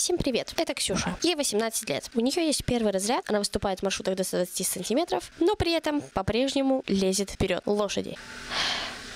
Всем привет, это Ксюша. Ей 18 лет. У нее есть первый разряд, она выступает в маршрутах до 120 сантиметров, но при этом по-прежнему лезет вперед лошади.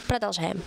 Продолжаем.